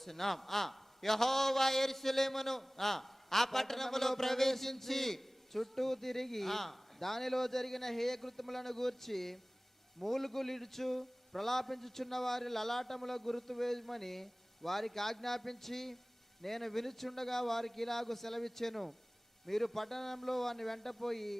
వచ్చినాం ఆ యహోవా ఎరుసలేమును ఆ పట్టణములో ప్రవేశించి చుట్టూ తిరిగి. దానిలో జరిగిన హేయకృతములను గూర్చి మూలుగులిడుచు ప్రలాపించుచున్న వారి లలాటముల గుర్తు వేయమని వారికి ఆజ్ఞాపించి నేను వినుచుండగా వారికి ఇలాగూ సెలవిచ్చాను. మీరు పట్టణంలో వారిని వెంటపోయి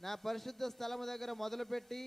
నా పరిశుద్ధ స్థలము దగ్గర మొదలుపెట్టి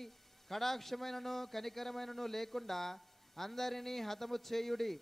కటాక్షమైనను కనికరమైనను లేకుండా అందరినీ హతము చేయుడి.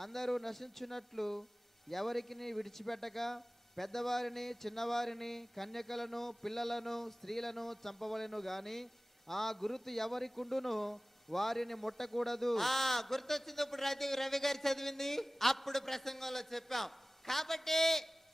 అందరూ నశించున్నట్లు ఎవరికి విడిచిపెట్టక పెద్దవారిని చిన్నవారిని కన్యకలను పిల్లలను స్త్రీలను చంపవలను గాని ఆ గురుతు ఎవరికుండును? వారిని ముట్టకూడదు. ఆ గుర్తొచ్చింది ఇప్పుడు రవి రవి గారు చదివింది అప్పుడు ప్రసంగంలో చెప్పాం. కాబట్టి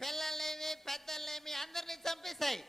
పిల్లల్నేమి పెద్దల్నేమి అందరినీ చంపేశాయి.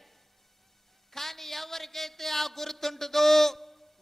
కానీ ఎవరికైతే ఆ గుర్తుంటుందో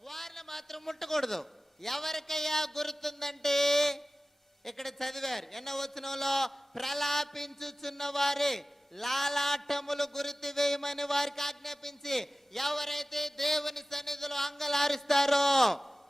వారిని మాత్రం ముట్టకూడదు. ఎవరికయ్యా గుర్తుందంటే ఇక్కడ చదివారు ఎన్న వచనంలో? ప్రలాపించుచున్న వారి లాలాటములు గుర్తు వేయమని వారికి ఆజ్ఞాపించి ఎవరైతే దేవుని సన్నిధిలో అంగలారుస్తారో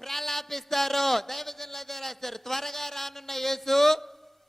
ప్రలాపిస్తారో దైవజనులు అదే రాస్తారు. త్వరగా రానున్న యేసు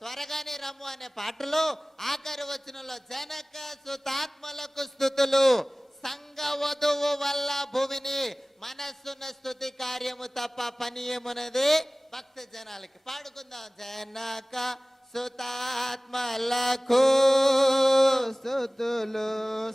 త్వరగానే రమ్ము అనే పాటలు ఆఖరి వచనంలో జనక సుతాత్మలకు స్థుతులు సంఘ వధువు వల్ల భూమిని మనస్సున స్థుతి కార్యము తప్ప పని ఏమున్నది? భక్త జనాలకి పాడుకుందాం. జనక సుతాత్మలకు స్థుతులు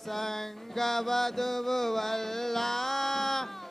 సంగవధువు వల్ల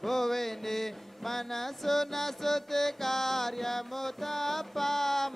భువిని మనసున స్థుతి కార్యము తప్ప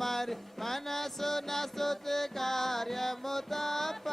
మరి మనసున స్థుతి కార్యము తప్ప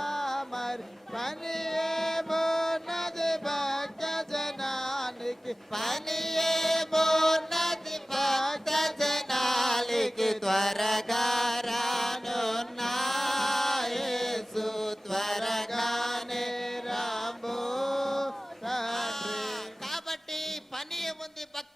మరి పని ఏమున్నది భక్త జనానికి? పని ఏమున్నది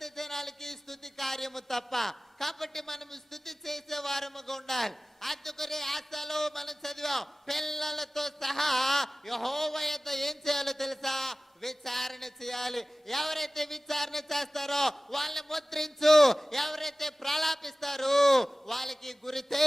జనాలకి స్థుతి కార్యము తప్ప కాబట్టి మనం స్థుతి చేసే వారముగా ఉండాలి. అందుకనే ఆశలో మనం చదివాం. పిల్లలతో సహా యహోవయత ఏం చేయాలో తెలుసా? విచారణ చేయాలి. ఎవరైతే విచారణ చేస్తారో వాళ్ళని ముద్రించు. ఎవరైతే ప్రలాపిస్తారో వాళ్ళకి గురితే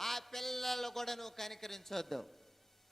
ఆ పిల్లలు కూడా నువ్వు కనికరించొద్దు.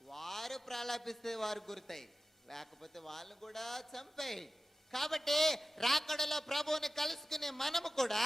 వారు ప్రలాపిస్తే వారు గురితాయి. లేకపోతే వాళ్ళు కూడా చంపేయి. కాబట్టి రాకడలో ప్రభువుని కలుసుకునే మనము కూడా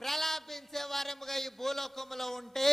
ప్రలాపించే వారముగా ఈ భూలోకంలో ఉంటే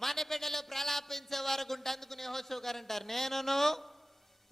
మన బిడ్డలు ప్రలాపించే వారు ఉంటే అందుకుని యెహోషువ గారు అంటారు నేనును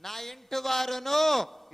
నా ఇంటి వారును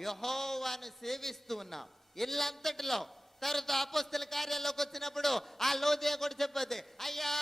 యహోవాను సేవిస్తూ ఉన్నాం. ఇల్లంతటిలో తర్వాత అపోస్తుల కార్యాల్లోకి వచ్చినప్పుడు ఆ లోదే కూడా చెప్పదు అయ్యా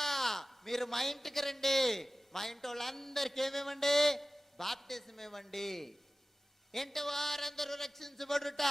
మీరు మా ఇంటికి రండి. మా ఇంటి వాళ్ళందరికీ ఏమేమండి? బాప్టిజం ఇవ్వండి ఇంటి వారందరూ రక్షించబడుట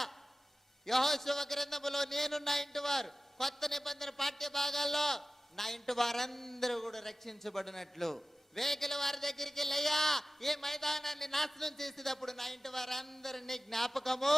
యహోశివ గ్రంథములో నేను నా ఇంటి వారు. కొత్త నిబంధన పాఠ్య భాగాల్లో నా ఇంటి వారందరూ కూడా రక్షించబడినట్లు. వేగిల వారి దగ్గరికి వెళ్ళయ్యా ఈ మైదానాన్ని నాశనం చేసేటప్పుడు నా ఇంటి వారందరినీ జ్ఞాపకము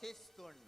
చేసుకోండి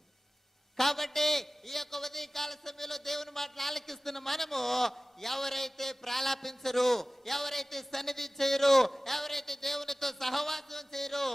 కాబట్టి ఈ యొక్క ఉదయకాల సమయంలో దేవుని మాటలు ఆలకిస్తున్న మనము ఎవరైతే ప్రాలాపించరు ఎవరైతే సన్నిధి చేయరు ఎవరైతే దేవునితో సహవాసం చేయరు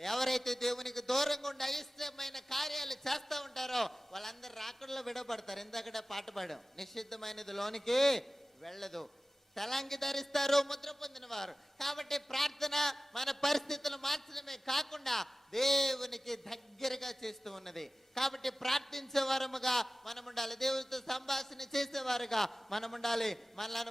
ఎవరైతే దేవునికి దూరంగా ఉండి అయిష్టమైన కార్యాలు చేస్తూ ఉంటారో వాళ్ళందరూ రాకడలో విడబడతారు ఇందాకడే పాట పాడాం. నిషిద్ధమైనది లోనికి వెళ్ళదు. తలాంగి ధరిస్తారు ముద్ర పొందిన వారు కాబట్టి ప్రార్థన మన పరిస్థితులు మార్చడమే కాకుండా దేవునికి దగ్గరగా చేస్తూ ఉన్నది. కాబట్టి ప్రార్థించే వారముగా మనం ఉండాలి. దేవునితో సంభాషణ చేసేవారుగా మనం ఉండాలి. మనలను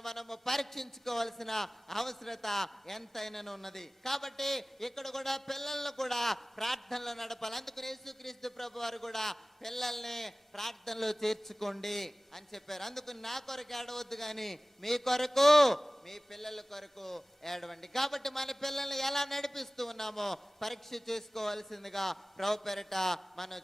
మనము పరీక్షించుకోవాల్సిన అవసరత ఎంతైనా ఉన్నది. కాబట్టి ఇక్కడ కూడా పిల్లలను కూడా ప్రార్థనలో నడపాలి. అందుకు యేసుక్రీస్తు ప్రభు వారు కూడా పిల్లల్ని ప్రార్థనలో చేర్చుకోండి అని చెప్పారు. అందుకు నా కొరకు ఏడవద్దు కానీ మీ కొరకు మీ పిల్లల కొరకు ఏడవండి. కాబట్టి మన పిల్లల్ని ఎలా నడిపిస్తూ ఉన్నామో పరీక్ష చేసుకోవాల్సిందిగా ప్రభు పెరట మనం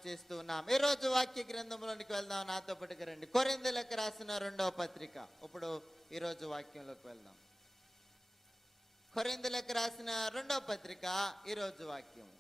చేస్తూ ఉన్నాం. ఈరోజు వాక్య గ్రంథంలోనికి వెళ్దాం. నాతో పాటుగా రండి. కొరిందులకు రాసిన రెండవ పత్రిక. ఇప్పుడు ఈరోజు వాక్యంలోకి వెళ్దాం. కొరిందులకు రాసిన రెండవ పత్రిక ఈరోజు వాక్యం.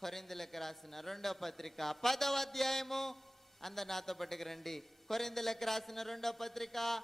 కొరిందులకు రాసిన రెండో పత్రిక పదవ అధ్యాయము. అందరు నాతో పాటుగా రండి. కొరిందులకు రాసిన రెండవ పత్రిక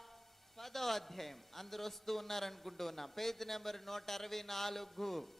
పదవ అధ్యాయం. అందరు వస్తూ ఉన్నారనుకుంటూ ఉన్నాం. పేజ్ నెంబర్ నూట అరవై నాలుగు.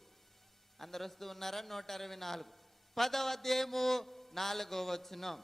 అందరు వస్తూ ఉన్నారా? నూట అరవై నాలుగు. పదవ అధ్యాయము నాలుగో వచ్చును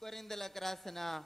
కొరిందులకు రాసిన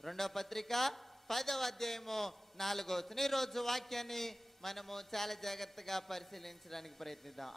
రెండవ పత్రిక పదవ అధ్యాయము నాలుగో వచనం. ఈరోజు రోజు వాక్యాన్ని మనము చాలా జాగ్రత్తగా పరిశీలించడానికి ప్రయత్నిద్దాం.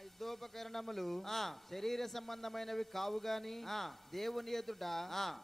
యుద్ధోపకరణములు ఆ, శరీర సంబంధమైనవి కావు గాని ఆ. దేవుని ఎదుట.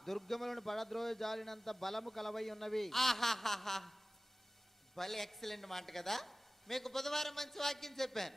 దుర్గములను పడద్రోయ జాలినంత బలము కలవై ఉన్నవి. భలే ఎక్సలెంట్ మాట కదా. మీకు బుధవారం మంచి వాక్యం చెప్పాను.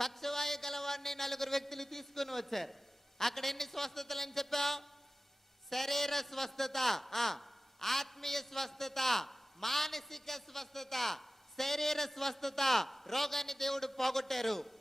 పక్షవాయు గలవాడిని నలుగురు వ్యక్తులు తీసుకుని వచ్చారు. అక్కడ ఎన్ని స్వస్థతలు అని చెప్పాం శరీర స్వస్థత ఆ, ఆత్మీయ స్వస్థత మానసిక స్వస్థత శరీర స్వస్థత. రోగాన్ని దేవుడు పోగొట్టారు.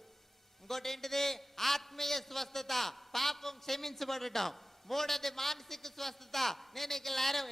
ఇంకోటి ఏంటిది ఆత్మీయ స్వస్థత. పాపం క్షమించబడటం. మూడోది మానసిక స్వస్థత. నేను ఇక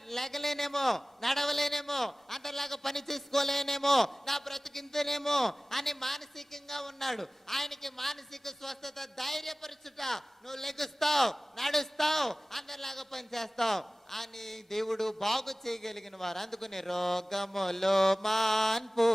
లెగలేనేమో నడవలేనేమో అంతలాగా పని చేసుకోలేనేమో నా బ్రతికింతనేమో అని మానసికంగా ఉన్నాడు. ఆయనకి మానసిక స్వస్థత ధైర్యపరచుట. నువ్వు లెగుస్తావు నడుస్తావు అందరిలాగా పని చేస్తావు. అని దేవుడు బాగు చేయగలిగిన వారు. అందుకుని రోగములో మాన్పు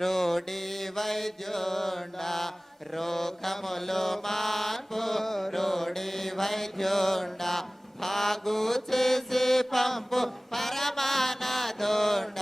రోడి వైద్యుండా. రోగములో మాన్పు రోడి వైద్యుండా. బాగు చేసి పంపు పరమానదోండ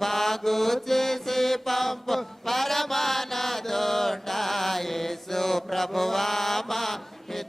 బాగు చేసి పంపు పరమానదోండ యేసు ప్రభువామా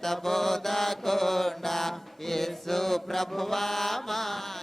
హితబోధకుండా యేసు ప్రభువా మా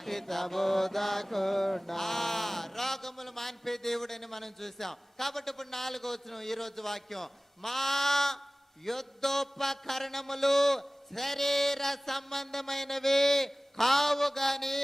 హితబోధకుండా రోగములు మాన్పే దేవుడని మనం చూసాం. కాబట్టి ఇప్పుడు నాలుగు వచ్చిన ఈ రోజు వాక్యం. మా యుద్ధోపకరణములు శరీర సంబంధమైనవి కావు గాని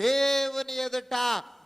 దేవుని ఎదుట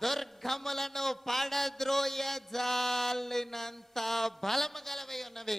దుర్గములను పడద్రోయ జాలినంత బలము గలవై ఉన్నవి.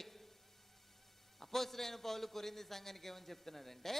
అపోసులైన పౌలు కొరింది సంఘానికి ఏమని చెప్తున్నాడంటే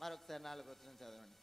మరొకసారి నాలుగు వచ్చిన చదవండి.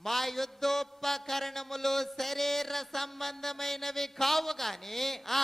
మా యుద్ధోపకరణములు శరీర సంబంధమైనవి కావు కానీ ఆ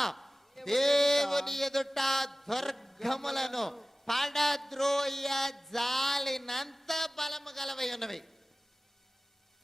దేవుని ఎదుట దుర్గములను పడద్రోయ జాలినంత బలము గలవై ఉన్నవి.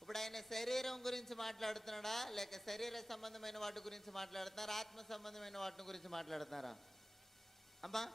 ఇప్పుడు ఆయన శరీరం గురించి మాట్లాడుతున్నాడా? లేక శరీర సంబంధమైన వాటి గురించి మాట్లాడుతున్నారా? ఆత్మ సంబంధమైన వాటి గురించి మాట్లాడుతున్నారా? అమ్మా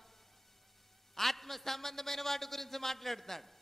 ఆత్మ సంబంధమైన వాటి గురించి మాట్లాడుతాడు.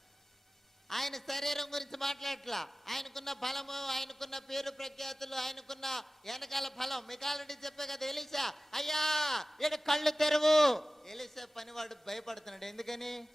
ఆయన శరీరం గురించి మాట్లాడట్లా. ఆయనకున్న బలము ఆయనకున్న పేరు ప్రఖ్యాతులు ఆయనకున్న వెనకాల ఫలం. మీకు ఆల్రెడీ చెప్పే కదా ఎలిసా అయ్యా ఈడ కళ్ళు తెరువు. ఎలిసా పనివాడు భయపడుతున్నాడు. ఎందుకని?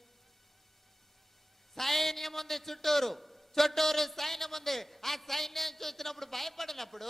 సైన్యం ఉంది చుట్టూరు. చుట్టూరు సైన్యం ఉంది. ఆ సైన్యం చూసినప్పుడు భయపడినప్పుడు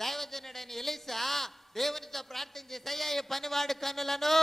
దైవజనుడైన ఎలిసా దేవునితో ప్రార్థన చేసి ఈ పనివాడి కన్నులను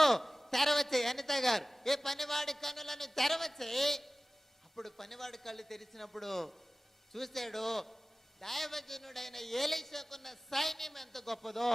తెరవచ్చే అనిత గారు ఈ పనివాడి కన్నులను తెరవచ్చే అప్పుడు పనివాడి కళ్ళు తెరిచినప్పుడు చూశాడు దైవజనుడైన ఏలిషాకున్న సైన్యం ఎంత గొప్పదో.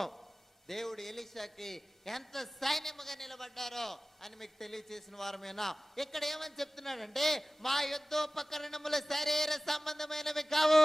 దేవుడు ఎలిషాకి ఎంత సైన్యముగా నిలబడ్డారో అని మీకు తెలియచేసిన వారమేనా? ఇక్కడ ఏమని చెప్తున్నాడంటే మా యుద్ధోపకరణముల శరీర సంబంధమైనవి కావు.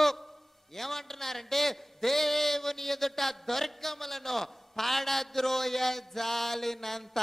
ఏమంటున్నారంటే దేవుని ఎదుట దుర్గములను పాడద్రోయ జాలినంత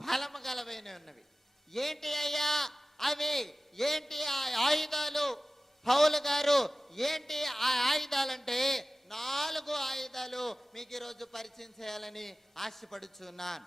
బలము గలవైన ఉన్నవి. ఏంటి అయ్యా? అవి ఏంటి ఆ ఆయుధాలు? పౌలు గారు ఏంటి ఆ ఆయుధాలంటే నాలుగు ఆయుధాలు మీకు ఈరోజు పరిచయం చేయాలని ఆశపడుచున్నాను.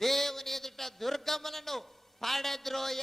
దేవుని ఎదుట దుర్గములను పాడద్రోయ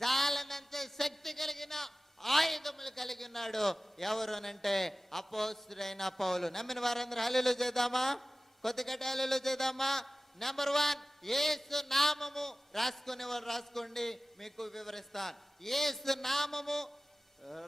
జాలనంత శక్తి కలిగిన ఆయుధములు కలిగి ఉన్నాడు. ఎవరు అంటే అపోస్తుడైన పౌలు. నమ్మిన వారందరూ హల్లులు చేద్దామా? కొద్దిగా హల్లులు చేద్దామా? నెంబర్ వన్ ఏసు నామము రాసుకునే వాళ్ళు రాసుకోండి మీకు వివరిస్తాను. ఏసు నామము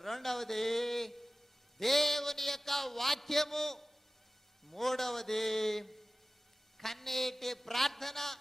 రెండవది దేవుని యొక్క వాక్యము మూడవది కన్నీటి ప్రార్థన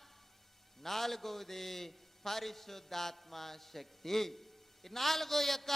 నాలుగవది పరిశుద్ధాత్మ శక్తి. నాలుగు యొక్క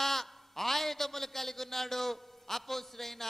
ఆయుధములు కలిగి ఉన్నాడు అపోసురైన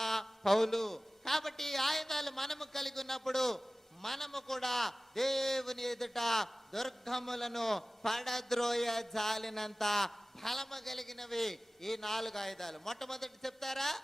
పౌలు. కాబట్టి ఆయుధాలు మనము కలిగి ఉన్నప్పుడు మనము కూడా దేవుని ఎదుట దుర్గములను పడద్రోయ జాలినంత ఫలము కలిగినవి ఈ నాలుగు ఆయుధాలు. మొట్టమొదటి చెప్తారా?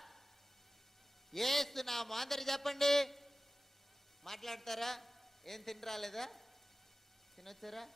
ఏస్తున్నాము అందరు చెప్పండి. మాట్లాడతారా? ఏం తిని రాలేదా తినొచ్చారా?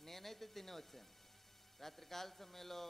నేనైతే తిని వచ్చాను రాత్రికాల సమయంలో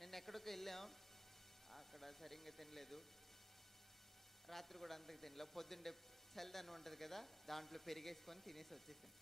నేను ఎక్కడికి వెళ్ళాం. అక్కడ సరిగ్గా తినలేదు. రాత్రి కూడా అంతకు తినలేదు. పొద్దుండే చల్దని ఉంటుంది కదా దాంట్లో పెరిగేసుకొని తినేసి వచ్చేసాను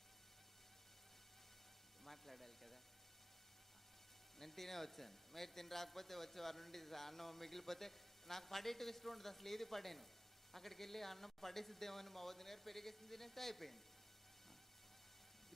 మాట్లాడాలి కదా. నేను తినే వచ్చాను. మీరు తిని రాకపోతే వచ్చే వారి నుండి అన్నం మిగిలిపోతే నాకు పడేటి ఇష్టం ఉండదు. అసలు ఏది పడాను? అక్కడికి వెళ్ళి అన్నం పడేసిద్దేమని మా వదిన గారు పెరిగేసింది తినేస్తే అయిపోయింది.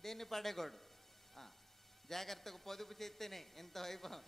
దేన్ని పడేకూడదు జాగ్రత్తగా పొదుపు చేస్తేనే ఎంత వైభవం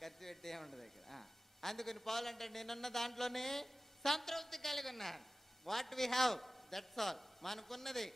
ఖర్చు పెట్టే ఏముండదు ఇక్కడ. అందుకని పోవాలంటే నేనున్న దాంట్లోనే సంతృప్తి కలిగి ఉన్నాను. What we have that's all మనకున్నది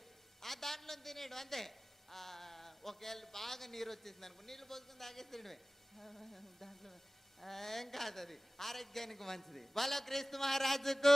ఆ దాంట్లో తినేయడం అంతే. ఒకవేళ బాగా నీరు వచ్చేసింది అనుకో నీళ్ళు పోసుకుని తాగేసేయడమే దాంట్లో ఏం కాదు అది ఆరోగ్యానికి మంచిది. బల క్రీస్తు మహారాజుకు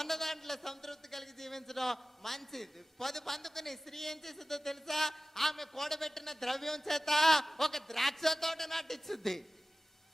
ఉన్న దాంట్లో సంతృప్తి కలిగి జీవించడం మంచిది. పొదుపు అందుకుని స్త్రీ ఏం చేసిందో తెలుసా? ఆమె కూడబెట్టిన ద్రవ్యం చేత ఒక ద్రాక్ష తోట నాటిచ్చుద్ది.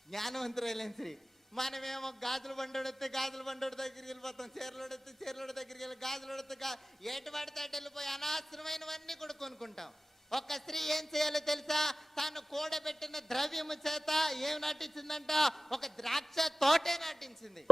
జ్ఞానవంతురైన స్త్రీ. మనమేమో గాజులు బండోడెత్తే గాజులు బండోడి దగ్గరికి వెళ్ళిపోతాం. చీరలోడెత్తే చీరలోడి దగ్గరికి వెళ్ళి గాజులు గా ఏటి పడితే అటు వెళ్ళిపోయి అనవసరమైనవన్నీ కూడా కొనుక్కుంటాం. ఒక స్త్రీ ఏం చేయాలో తెలుసా? తాను కూడబెట్టిన ద్రవ్యము చేత ఏం నాటించిందంట? ఒక ద్రాక్ష తోటే నాటించింది.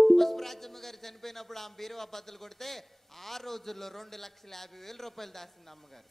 పుష్పరాజమ్మ గారు చనిపోయినప్పుడు ఆమె బీరువా బద్దలు కొడితే ఆ రోజుల్లో రెండు లక్షల యాభై వేల రూపాయలు దాసింది అమ్మగారు.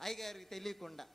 అయ్యగారికి తెలియకుండా.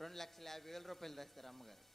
రెండు లక్షల యాభై వేల రూపాయలు దాస్తారు అమ్మగారు.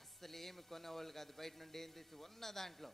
అస్సలు ఏమి కొనేవాళ్ళు కాదు. బయట నుండి ఏం తెచ్చి ఉన్న దాంట్లో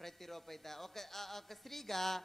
ప్రతి రూపాయి దా- ఒక ఒక స్త్రీగా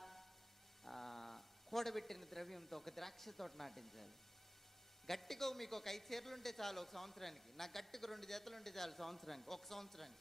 కూడబెట్టిన ద్రవ్యంతో ఒక ద్రాక్ష తోట నాటించాలి. గట్టిగా మీకు ఒక ఐదు చీరలు ఉంటే చాలు ఒక సంవత్సరానికి. నాకు గట్టికి రెండు జతలు ఉంటే చాలు సంవత్సరానికి. ఒక సంవత్సరానికి.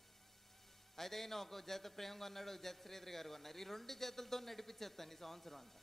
అదైనా ఒక జత ప్రేమ కొన్నాడు ఒక జత శ్రీధర్ గారు కొన్నారు ఈ రెండు జతలతో నడిపించేస్తాను ఈ సంవత్సరం అంతా.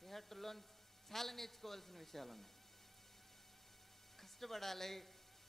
థియేటర్లో చాలా నేర్చుకోవాల్సిన విషయాలు ఉన్నాయి. కష్టపడాలి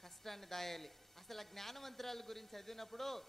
కష్టాన్ని దాయాలి. అసలు ఆ జ్ఞానమంత్రాల గురించి చదివినప్పుడు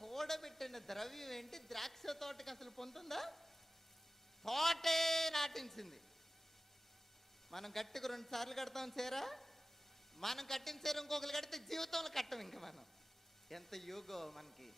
కూడబెట్టిన ద్రవ్యం ఏంటి? ద్రాక్ష తోటకి అసలు పొందుతుందా తోటే నాటించింది. మనం గట్టికి రెండు సార్లు కడతాం చేరా మనం కట్టిన చీర ఇంకొకరు కడితే జీవితంలో కట్టం ఇంకా మనం. ఎంత యోగో మనకి.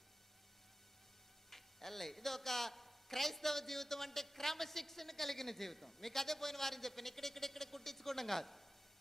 వెళ్ళే ఇది ఒక క్రైస్తవ జీవితం అంటే క్రమశిక్షణ కలిగిన జీవితం. మీకు అదే పోయిన వారిని చెప్పాను ఇక్కడ ఇక్కడ ఇక్కడ కుట్టించుకోవడం కాదు.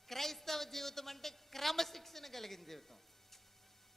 క్రైస్తవ జీవితం అంటే క్రమశిక్షణ కలిగిన జీవితం.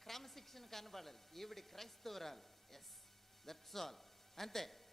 క్రమశిక్షణ కనబడాలి. ఈవిడి క్రైస్తవురాలు. ఎస్ దట్స్ ఆల్ అంతే.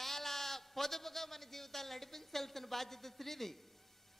చాలా పొదుపుగా మన జీవితాలు నడిపించాల్సిన బాధ్యత స్త్రీది.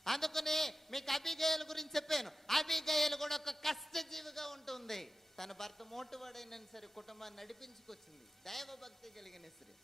అందుకని మీకు అభిగయల గురించి చెప్పాను. అభిగయలు కూడా ఒక కష్టజీవిగా ఉంటుంది. తన భర్త మోటువాడైనా సరే కుటుంబాన్ని నడిపించుకొచ్చింది. దైవభక్తి కలిగిన స్త్రీ.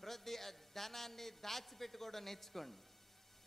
వృద్ధి ధనాన్ని దాచిపెట్టుకోవడం నేర్చుకోండి.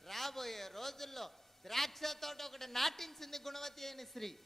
రాబోయే రోజుల్లో ద్రాక్ష తోట ఒకటి నాటించింది గుణవతి అయిన స్త్రీ.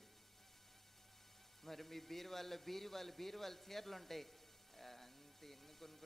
మరి మీ బీరువాళ్ళు బీరువాళ్ళు బీరువాళ్ళు చీరలు ఉంటాయి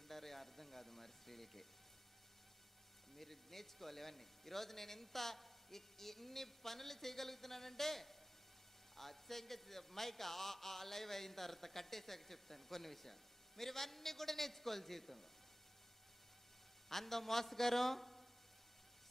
ఎన్ని అర్థం కాదు మరి స్త్రీలకి. మీరు నేర్చుకోవాలి ఇవన్నీ. ఈరోజు నేను ఇంత ఎన్ని పనులు చేయగలుగుతున్నానంటే ఆ మైక్ ఆ- ఆ లైవ్ అయిన తర్వాత కట్టేశాక చెప్తాను కొన్ని విషయాలు. మీరు ఇవన్నీ కూడా నేర్చుకోవాలి జీవితంలో. అందం మోసకరం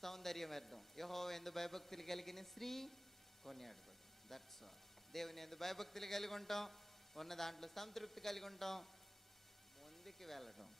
సౌందర్యం వ్యర్థం. యహో ఎందు భయభక్తులు కలిగిన స్త్రీ కొనియాడుకోవడం దట్స్ ఆల్ దేవుని ఎందు భయభక్తులు కలిగి ఉంటాం ఉన్న దాంట్లో సంతృప్తి కలిగి ఉంటాం ముందుకు వెళ్ళడం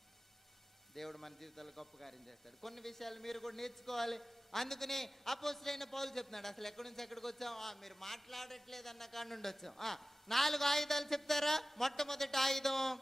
దేవుడు మన జీవితాల్లో గొప్ప కార్యం చేస్తాడు. కొన్ని విషయాలు మీరు కూడా నేర్చుకోవాలి. అందుకని అపోస్తులైన పౌలు చెప్తున్నాడు అసలు ఎక్కడి నుంచి ఎక్కడికి వచ్చాం ఆ, మీరు మాట్లాడట్లేదు అన్న కాడి నుండి వచ్చాం. ఆ, నాలుగు ఆయుధాలు చెప్తారా? మొట్టమొదటి ఆయుధం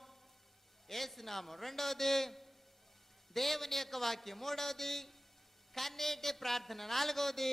ఏసునామం రెండవది దేవుని యొక్క వాక్యం. మూడవది కన్నీటి ప్రార్థన. నాలుగవది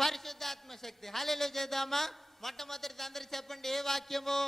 పరిశుద్ధాత్మ శక్తి. హల్లెలూయా చేద్దామా? మొట్టమొదటిది అందరు చెప్పండి ఏ వాక్యము?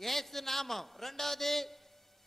ఏసునామం రెండవది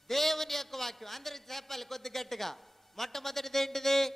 దేవుని యొక్క వాక్యం. అందరూ చెప్పాలి కొద్ది గట్టిగా. మొట్టమొదటిది ఏంటిది?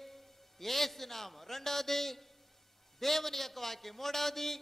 ఏసునామం. రెండవది దేవుని యొక్క వాక్యం. మూడవది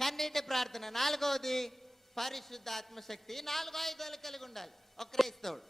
కన్నీటి ప్రార్థన. నాలుగవది పరిశుద్ధాత్మ శక్తి. ఈ నాలుగు ఆయుధాలు కలిగి ఉండాలి. ఒక క్రైస్తవుడు.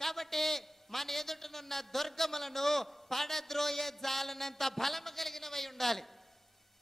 కాబట్టి మన ఎదుటనున్న దుర్గములను పడద్రోయ జాలనంత బలము కలిగినవై ఉండాలి.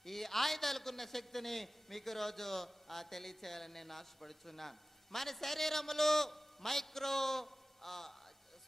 ఈ ఆయుధాలకున్న శక్తిని మీకు రోజు ఆ, తెలియచేయాలని నేను ఆశపడుచున్నాను. మన శరీరములు మైక్రో ఆ,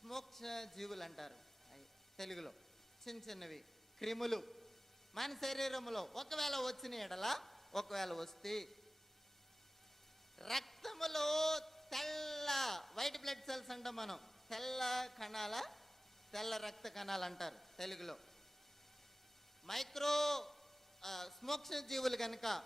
స్మోక్ష జీవులు అంటారు. తెలుగులో. చిన్న చిన్నవి. క్రిములు. మన శరీరంలో ఒకవేళ వచ్చిన ఎడల ఒకవేళ వస్తే రక్తములో తెల్ల వైట్ బ్లడ్ సెల్స్ అంటాం మనం. తెల్ల కణాల తెల్ల రక్త కణాలు అంటారు తెలుగులో. మైక్రో ఆ, సూక్ష్మ జీవులు కనుక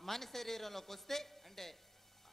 మన శరీరంలోకి వస్తే అంటే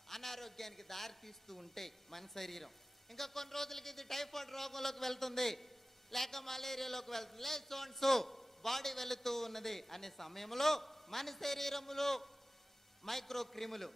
అనారోగ్యానికి దారి తీస్తూ ఉంటే మన శరీరం. ఇంకా కొన్ని రోజులకి ఇది టైఫాయిడ్ రోగంలోకి వెళ్తుంది లేక మలేరియాలోకి వెళ్తుంది లేక సో బాడీ వెళుతూ ఉన్నది అనే సమయంలో మన శరీరములో మైక్రో క్రిములు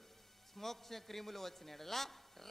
స్మోక్ష క్రిములు వచ్చిన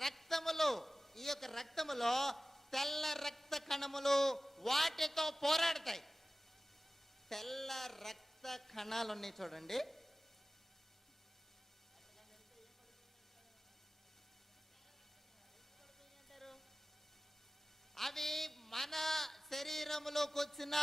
రక్తములో ఈ యొక్క రక్తములో తెల్ల రక్త కణములు వాటితో పోరాడతాయి. తెల్ల రక్త కణాలు ఉన్నాయి చూడండి. అవి మన శరీరంలోకి వచ్చిన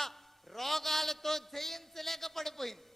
రోగాలతో జయించలేక పడిపోయింది.